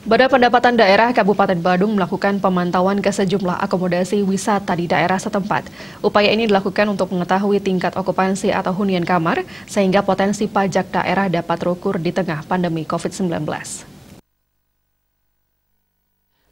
Badan Pendapatan Daerah Kabupaten Badung melakukan pemantauan ke sejumlah akomodasi wisata di daerah setempat. Upaya ini dilakukan untuk mengetahui tingkat okupansi atau hunian kamar, sehingga potensi pajak daerah dapat terukur di tengah pandemi COVID-19.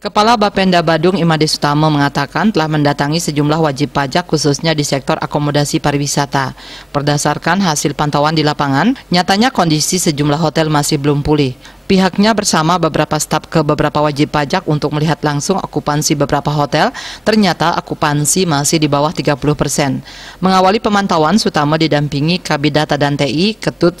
Kepala Bapenda Badung Imade Sutama mengatakan telah mendatangi sejumlah wajib pajak khususnya di sektor akomodasi pariwisata. Berdasarkan hasil pantauan di lapangan, nyatanya kondisi sejumlah hotel masih belum pulih. Pihaknya bersama beberapa staf ke beberapa wajib pajak untuk melihat langsung okupansi beberapa hotel, ternyata okupansi masih di bawah 30 persen. Mengawali pemantauan, Sutama didampingi Kabid Data dan TI, Ketut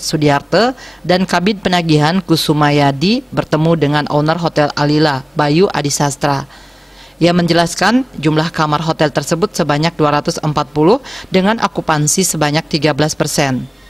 Sudiarte, dan Kabid Penagihan Kusumayadi bertemu dengan owner Hotel Alila, Bayu Adisastra. Ia menjelaskan jumlah kamar hotel tersebut sebanyak 240 dengan okupansi sebanyak 13 persen.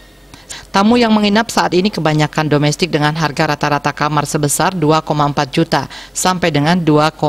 Tamu yang menginap saat ini kebanyakan domestik dengan harga rata-rata kamar sebesar 2,4 juta sampai dengan 2,5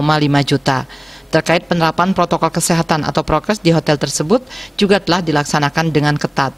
juta. Terkait penerapan protokol kesehatan atau prokes di hotel tersebut juga telah dilaksanakan dengan ketat.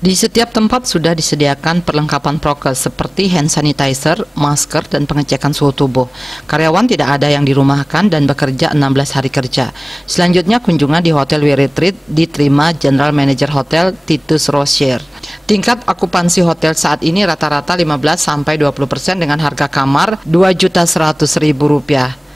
Di setiap tempat sudah disediakan perlengkapan prokes seperti hand sanitizer, masker, dan pengecekan suhu tubuh. Karyawan tidak ada yang dirumahkan dan bekerja 16 hari kerja. Selanjutnya kunjungan di Hotel We Retreat diterima General Manager Hotel Titus Rocher. Tingkat okupansi hotel saat ini rata-rata 15 sampai 20 persen dengan harga kamar Rp2.100.000.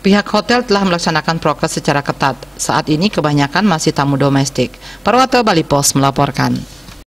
Pihak hotel telah melaksanakan prokes secara ketat. Saat ini kebanyakan masih tamu domestik. Perwata Bali Pos melaporkan.